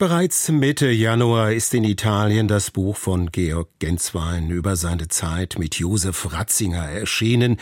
Bereits Mitte Januar ist in Italien das Buch von Georg Genswein über seine Zeit mit Josef Ratzinger erschienen.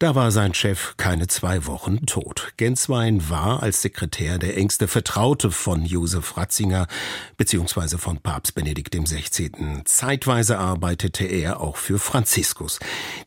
Da war sein Chef keine zwei Wochen tot. Genswein war als Sekretär der engste Vertraute von Josef Ratzinger bzw. von Papst Benedikt XVI. Zeitweise arbeitete er auch für Franziskus.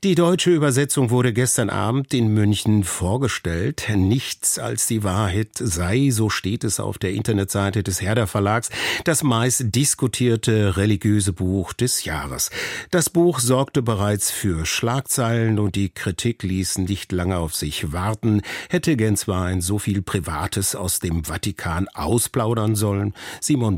Die deutsche Übersetzung wurde gestern Abend in München vorgestellt. Nichts als die Wahrheit sei, so steht es auf der Internetseite des Herder Verlags Verlags das meist diskutierte religiöse Buch des Jahres. Das Buch sorgte bereits für Schlagzeilen und die Kritik ließ nicht lange auf sich warten. Hätte Genswein so viel Privates aus dem Vatikan ausplaudern sollen? Simon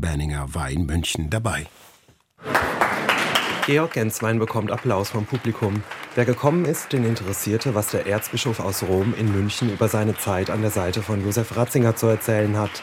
Berninger war in München dabei. Georg Genswein bekommt Applaus vom Publikum. Wer gekommen ist, den interessierte, was der Erzbischof aus Rom in München über seine Zeit an der Seite von Josef Ratzinger zu erzählen hat.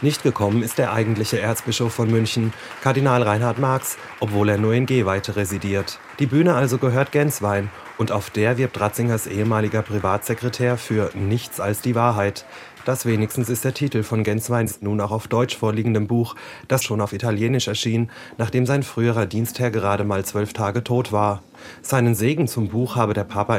Nicht gekommen ist der eigentliche Erzbischof von München, Kardinal Reinhard Marx, obwohl er nur in Gehweite residiert. Die Bühne also gehört Genswein und auf der wirbt Ratzingers ehemaliger Privatsekretär für nichts als die Wahrheit. Das wenigstens ist der Titel von Gensweins nun auch auf Deutsch vorliegendem Buch, das schon auf Italienisch erschien, nachdem sein früherer Dienstherr gerade mal zwölf Tage tot war. Seinen Segen zum Buch habe der Papa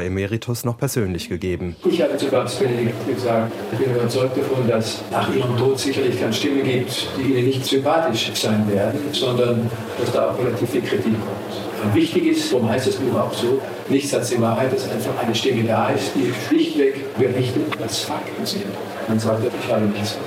Emeritus noch persönlich gegeben. Ich habe zu Papst Benedikt gesagt, ich bin überzeugt davon, dass nach ihrem Tod sicherlich keine Stimmen gibt, die ihnen nicht sympathisch sein werden, sondern dass da auch relativ viel Kritik kommt. Wichtig ist, darum heißt Buch auch so, nichts als die Wahrheit, dass einfach eine Stimme da ist, die schlichtweg berichtet, was Fakten sind. Man sollte, ich habe nichts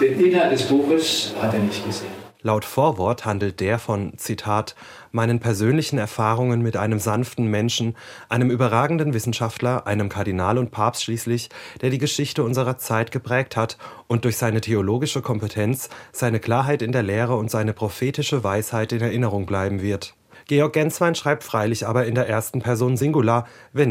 Den Inhalt des Buches hat er nicht gesehen. Laut Vorwort handelt der von, Zitat, meinen persönlichen Erfahrungen mit einem sanften Menschen, einem überragenden Wissenschaftler, einem Kardinal und Papst schließlich, der die Geschichte unserer Zeit geprägt hat und durch seine theologische Kompetenz, seine Klarheit in der Lehre und seine prophetische Weisheit in Erinnerung bleiben wird. Georg Genswein schreibt freilich aber in der ersten Person Singular, wenn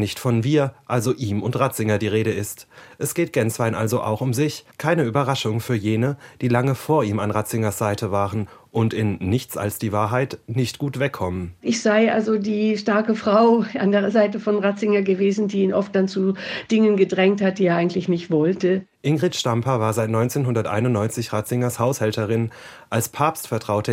nicht von wir, also ihm und Ratzinger die Rede ist. Es geht Genswein also auch um sich, keine Überraschung für jene, die lange vor ihm an Ratzingers Seite waren und in Nichts als die Wahrheit nicht gut wegkommen. Ich sei also die starke Frau an der Seite von Ratzinger gewesen, die ihn oft dann zu Dingen gedrängt hat, die er eigentlich nicht wollte. Ingrid Stamper war seit 1991 Ratzingers Haushälterin. Als Papst vertraute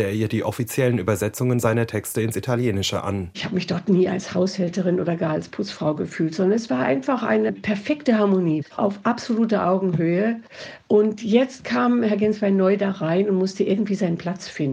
er ihr die offiziellen Übersetzungen seiner Texte ins Italienische an. Ich habe mich dort nie als Haushälterin oder gar als Putzfrau gefühlt, sondern es war einfach eine perfekte Harmonie auf absoluter Augenhöhe. Und jetzt kam Herr Genswein neu da rein und musste irgendwie seinen Platz finden.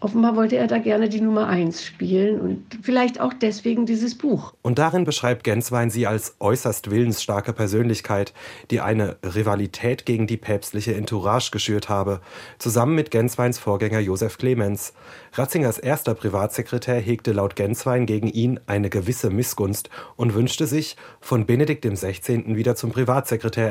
Offenbar wollte er da gerne die Nummer eins spielen und vielleicht auch deswegen dieses Buch. Und darin beschreibt Genswein sie als äußerst willensstarke Persönlichkeit, die eine Rivalität gegen die päpstliche Entourage geschürt habe, zusammen mit Gensweins Vorgänger Josef Clemens. Ratzingers erster Privatsekretär hegte laut Genswein gegen ihn eine gewisse Missgunst und wünschte sich, von Benedikt XVI. wieder zum Privatsekretär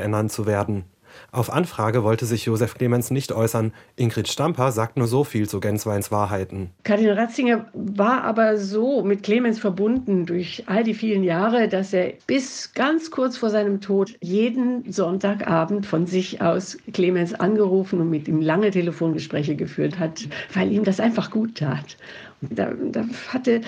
ernannt zu werden. Auf Anfrage wollte sich Josef Clemens nicht äußern. Ingrid Stamper sagt nur so viel zu Gensweins Wahrheiten. Kardinal Ratzinger war aber so mit Clemens verbunden durch all die vielen Jahre, dass er bis ganz kurz vor seinem Tod jeden Sonntagabend von sich aus Clemens angerufen und mit ihm lange Telefongespräche geführt hat, weil ihm das einfach gut tat. Da, da, hatte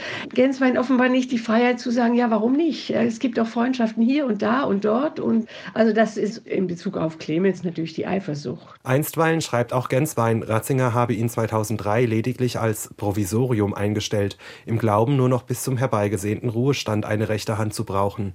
Genswein offenbar nicht die Freiheit zu sagen, ja, warum nicht? Es gibt auch Freundschaften hier und da und dort. Und also das ist in Bezug auf Clemens natürlich die Eifersucht. Einstweilen schreibt auch Genswein, Ratzinger habe ihn 2003 lediglich als Provisorium eingestellt, im Glauben nur noch bis zum herbeigesehnten Ruhestand eine rechte Hand zu brauchen.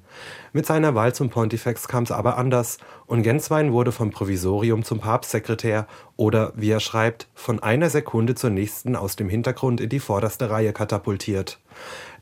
Mit seiner Wahl zum Pontifex kam es aber anders und Genswein wurde vom Provisorium zum Papstsekretär oder, wie er schreibt, von einer Sekunde zur nächsten aus dem Hintergrund in die vorderste Reihe katapultiert.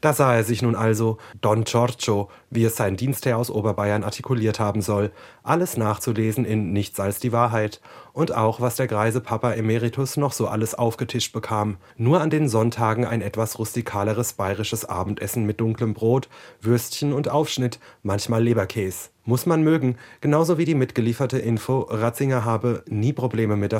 Da sah er sich nun also Don Giorgio, wie es sein Dienstherr aus Oberbayern artikuliert haben soll, alles nachzulesen in Nichts als die Wahrheit und auch, was der greise Papa Emeritus noch so alles aufgetischt bekam. Nur an den Sonntagen ein etwas rustikaleres bayerisches Abendessen mit dunklem Brot, Würstchen und Aufschnitt, manchmal Leberkäse. Muss man mögen, genauso wie die mitgelieferte Info, Ratzinger habe nie Probleme mit der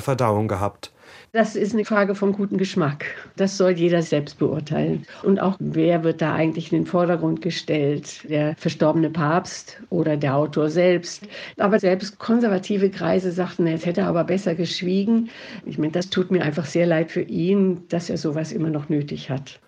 Verdauung gehabt. Das ist eine Frage vom guten Geschmack. Das soll jeder selbst beurteilen. Und auch, wer wird da eigentlich in den Vordergrund gestellt? Der verstorbene Papst oder der Autor selbst? Aber selbst konservative Kreise sagten, jetzt hätte er aber besser geschwiegen. Ich meine, das tut mir einfach sehr leid für ihn, dass er sowas immer noch nötig hat.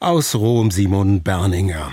Aus Rom Simon Berninger.